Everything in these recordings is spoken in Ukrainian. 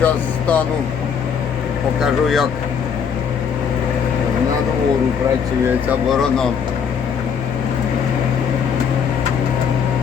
зараз стану, покажу як на двору працює ця борона.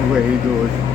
Вийдуть.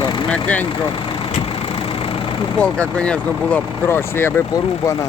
Так, м'якенько. Полка, звісно, була б краще, я би порубана.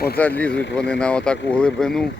Оце лізуть вони на отаку глибину.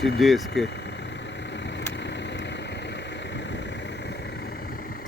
Ці диски.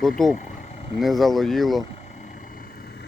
Куток не залоїло.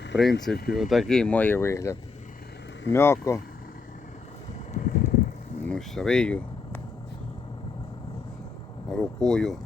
В принципі, отакий має вигляд. М'яко. Ну, рию рукою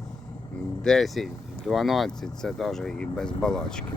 10-12, це навіть і без балачки.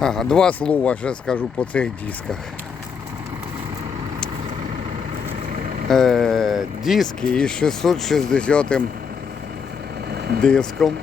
Ага, два слова ще скажу по цих дисках. Е, диски із 660 диском,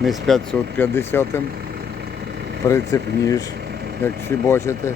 не з 550 прицепніш, як всі бачите.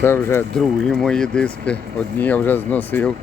Це вже другі мої диски, одні я вже зносив.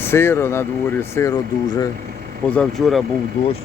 Сиро на дворі, сиро дуже. Позавчора був дощ.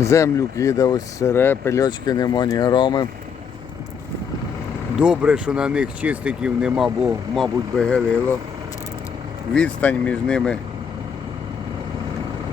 Землю кида ось сире, пильочки нема ні грами. Добре, що на них чистиків нема, бо, мабуть, би гелило. Відстань між ними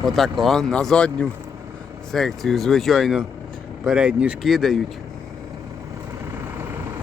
отака, на задню секцію, звичайно, передні ж кидають.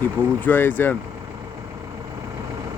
І виходить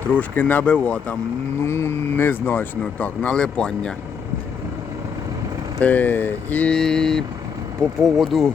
трошки набило там, ну незначно так, налипання. Е, і по поводу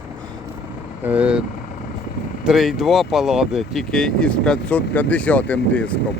е, 3,2 палади, тільки із 550 диском.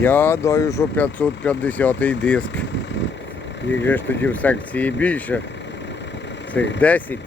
Я даю, що 550 диск. Їх же ж тоді в секції більше. Цих 10.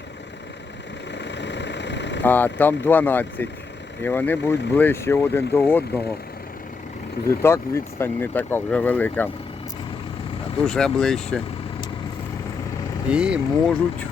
А там 12. І вони будуть ближче один до одного. І відстань не така вже велика. А ще ближче. І можуть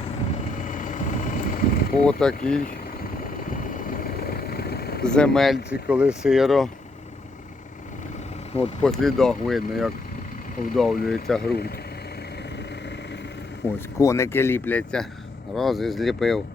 по такій земельці, коли сиро. От по слідах видно, як вдавлюється ґрунт. Ось коники ліпляться. Раз і зліпив.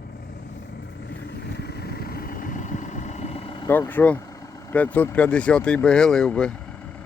Так що 550 би гелив би,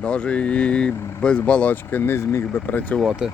навіть і без балачки не зміг би працювати.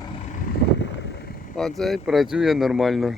А цей працює нормально.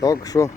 Так що,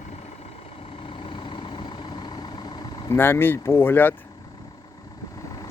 на мій погляд,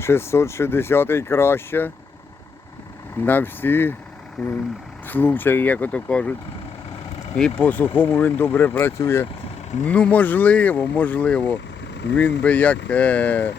660 краще на всі случаї, як ото кажуть. І по сухому він добре працює. Ну можливо, можливо, він би як е,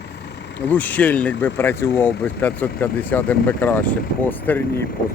лущильник би працював би з 550 би краще, по стерні, по,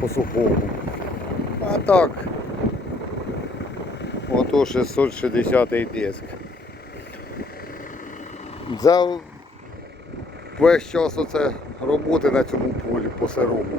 по сухому. А так, ото 660 диск. За весь час оце роботи на цьому полі по сирому.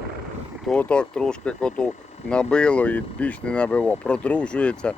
То отак трошки коток набило і більш не набивав, протрушується.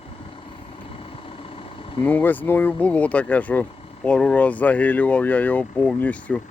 Ну, весною було таке, що пару разів загилював я його повністю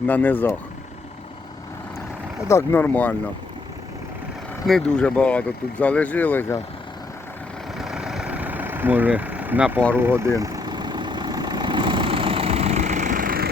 на низах. А так нормально. Не дуже багато тут залишилося. Може на пару годин.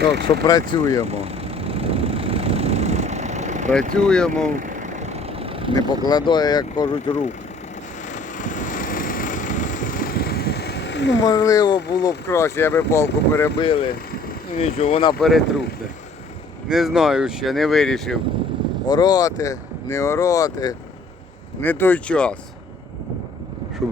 Так що працюємо. Працюємо, не покладає, як кажуть, рук. Ну, можливо, було б краще, аби палку перебили. Нічого, вона перетрухне. Не знаю ще, не вирішив. Орати, не орати. Не той час. Щоб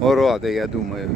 орати, я думаю.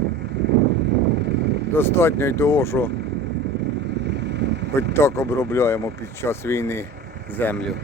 Достатньо й того, що хоч так обробляємо під час війни землю.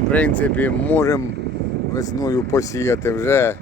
В принципі, можемо весною посіяти вже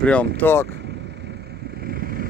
Прям так.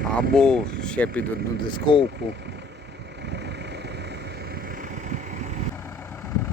Або ще під одну дисковку.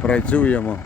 Працюємо.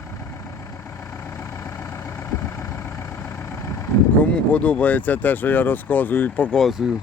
Кому подобається те, що я розказую і показую,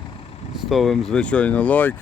ставимо звичайно лайк.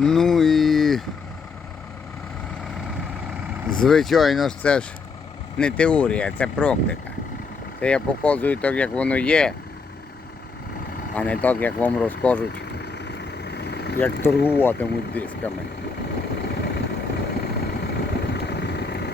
Ну і звичайно ж це ж не теорія, це практика. Це я показую так, як воно є, а не так, як вам розкажуть, як торгуватимуть дисками.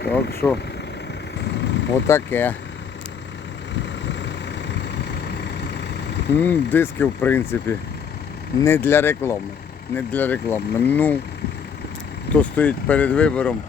Так що отаке. Диски в принципі не для реклами. Не для реклами. Ну, хто стоїть перед вибором,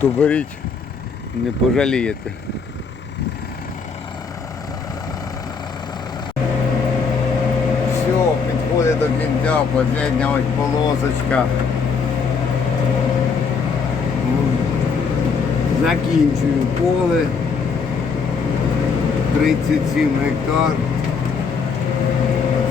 то беріть, не пожалієте. Все, підходить до кінця, последня ось полосочка. Закінчую поле. 37 гектар.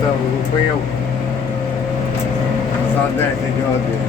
Це влупив за 10 годин.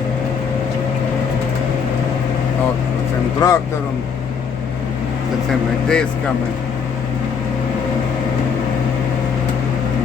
От цим трактором, з цими дисками.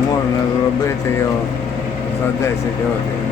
Можна зробити його за 10 годин.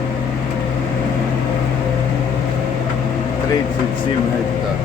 37 гектар.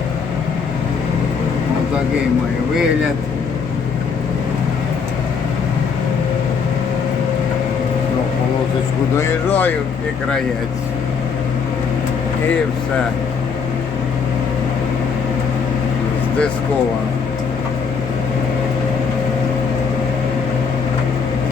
Ось такий має вигляд. Ну, полосочку доїжджаю і краєць. І все. Здисковано.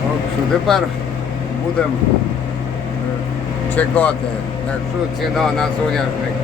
Так що тепер будемо е, чекати, якщо ціна на соняшник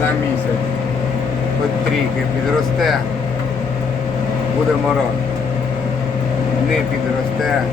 за місяць хоч трійки підросте, будемо раді. Не підросте,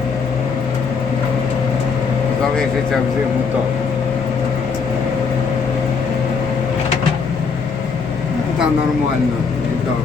залишиться в зиму так. Ну, Та нормально і так.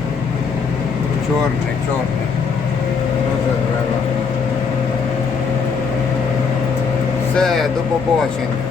Чорне, чорне. Дуже треба. Все, до побачення.